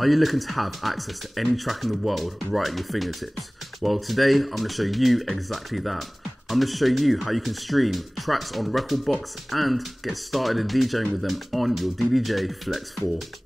Are you looking to have access to any track in the world right at your fingertips? Well, today I'm going to show you exactly that. I'm going to show you how you can stream tracks on Rekordbox and get started in DJing with them on your DDJ-FLX4.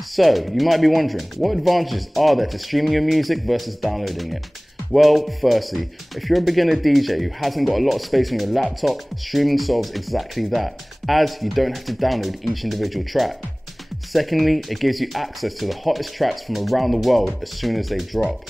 So, you might be wondering, what advantages are there to streaming your music versus downloading it? Well, firstly, if you're a beginner DJ who hasn't got a lot of space on your laptop, streaming solves exactly that, as you don't have to download each individual track. Secondly, it gives you access to the hottest tracks from around the world as soon as they drop.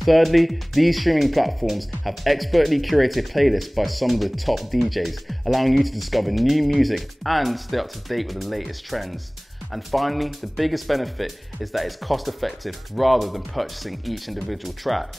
Thirdly, these streaming platforms have expertly curated playlists by some of the top DJs, allowing you to discover new music and stay up to date with the latest trends. And finally, the biggest benefit is that it's cost effective rather than purchasing each individual track.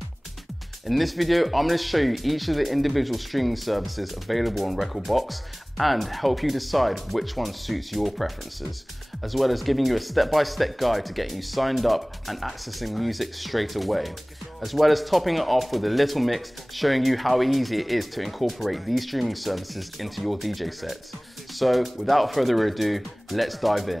In this video, I'm going to show you each of the individual streaming services available on Rekordbox and help you decide which one suits your preferences, as well as giving you a step-by-step -step guide to get you signed up and accessing music straight away, as well as topping it off with a little mix showing you how easy it is to incorporate these streaming services into your DJ sets. So without further ado, let's dive in.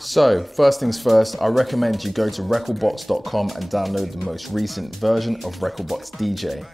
So first things first, I recommend you go to rekordbox.com and download the most recent version of Rekordbox DJ.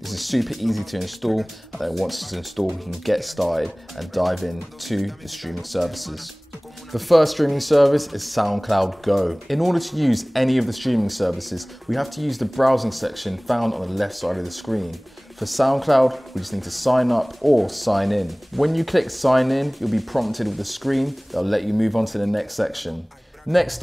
This is super easy to install and then once it's installed you can get started and dive into the streaming services. The first streaming service is SoundCloud Go. In order to use any of the streaming services, we have to use the browsing section found on the left side of the screen. For SoundCloud, we just need to sign up or sign in. When you click sign in, you'll be prompted with a screen that'll let you move on to the next section. Next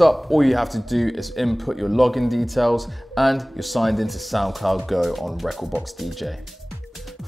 up, all you have to do is input your login details and you're signed into SoundCloud Go on Rekordbox DJ.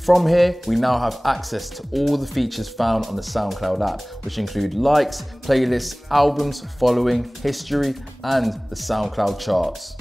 From here, we now have access to all the features found on the SoundCloud app, which include likes, playlists, albums, following, history, and the SoundCloud charts.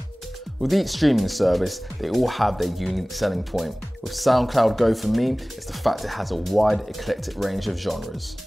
With each streaming service, they all have their unique selling point. With SoundCloud Go for me, it's the fact it has a wide eclectic range of genres.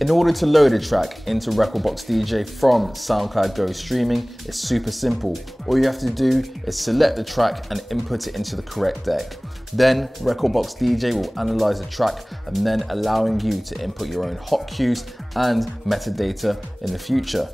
In order to load a track into Rekordbox DJ from SoundCloud Go streaming, it's super simple. All you have to do is select the track and input it into the correct deck. Then Rekordbox DJ will analyze the track and then allowing you to input your own hot cues and metadata in the future.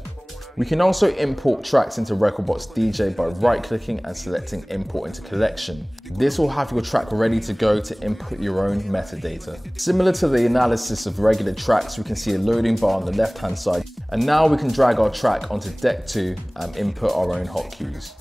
We can also import tracks into Rekordbox DJ by right-clicking and selecting Import into Collection. This will have your track ready to go to input your own metadata. Similar to the analysis of regular tracks, we can see a loading bar on the left-hand side, and now we can drag our track onto Deck 2 and input our own hot cues.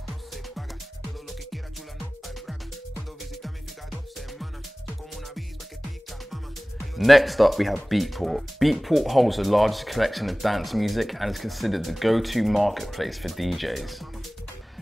Next up, we have Beatport. Beatport holds the largest collection of dance music and is considered the go-to marketplace for DJs.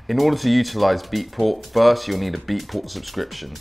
In order to utilize Beatport, first you'll need a Beatport subscription.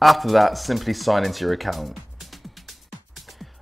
After that, simply sign into your account.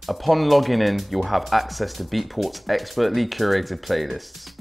Upon logging in, you'll have access to Beatport's expertly curated playlists.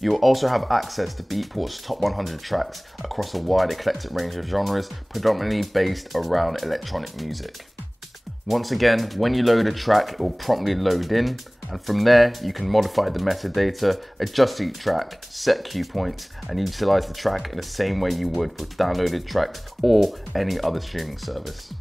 You'll also have access to Beatport's top 100 tracks across a wide eclectic range of genres, predominantly based around electronic music. Once again, when you load a track, it will promptly load in, and from there, you can modify the metadata, adjust each track, set cue points, and utilize the track in the same way you would with downloaded tracks or any other streaming service.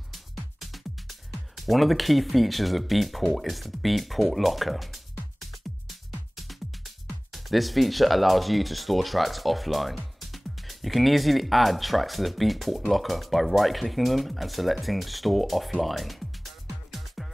One of the key features of Beatport is the Beatport Locker. This feature allows you to store tracks offline. You can easily add tracks to the Beatport locker by right-clicking them and selecting Store Offline.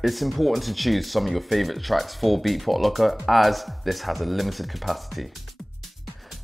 It's important to choose some of your favorite tracks for Beatport Locker as this has a limited capacity.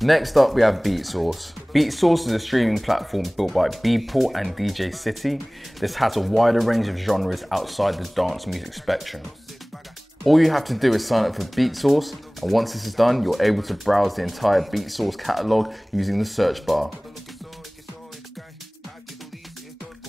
Next up we have BeatSource. BeatSource is a streaming platform built by Beatport and DJcity. This has a wider range of genres outside the dance music spectrum. All you have to do is sign up for BeatSource, and once this is done, you're able to browse the entire BeatSource catalog using the search bar.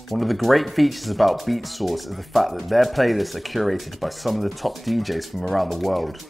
One of the great features about BeatSource is the fact that their playlists are curated by some of the top DJs from around the world.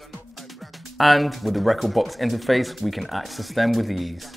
And with the Rekordbox interface, we can access them with ease.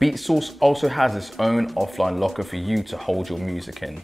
BeatSource also has its own offline locker for you to hold your music in.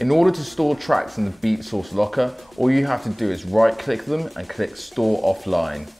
In order to store tracks in the BeatSource locker, all you have to do is right click them and click store offline.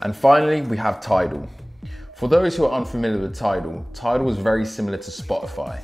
And finally, we have Tidal. For those who are unfamiliar with Tidal, Tidal is very similar to Spotify.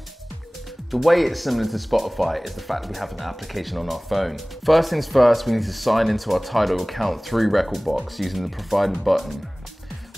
The way it's similar to Spotify is the fact that we have an application on our phone. First things first, we need to sign into our Tidal account through Rekordbox using the provided button.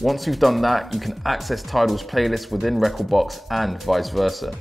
Once you've done that, you can access Tidal's playlist within Rekordbox and vice versa.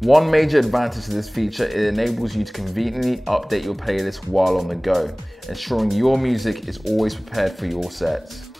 One major advantage to this feature, it enables you to conveniently update your playlist while on the go, ensuring your music is always prepared for your sets.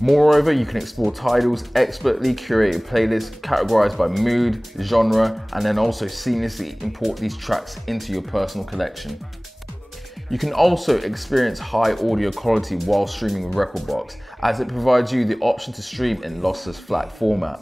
Moreover, you can explore Tidal's, expertly curated playlist categorized by mood, genre, and then also seamlessly import these tracks into your personal collection. You can also experience high audio quality while streaming with Rekordbox, as it provides you the option to stream in lossless FLAC format.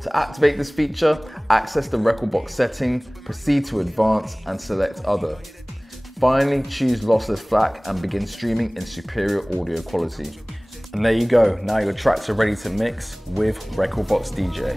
To activate this feature, access the Rekordbox setting, proceed to advance and select other. Finally, choose lossless FLAC and begin streaming in superior audio quality. And there you go, now your tracks are ready to mix with Rekordbox DJ.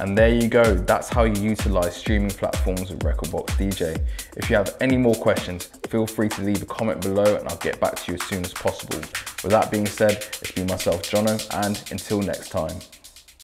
And there you go, that's how you utilize streaming platforms with Rekordbox DJ. If you have any more questions, feel free to leave a comment below and I'll get back to you as soon as possible. With that being said, it's been myself, Jono, and until next time.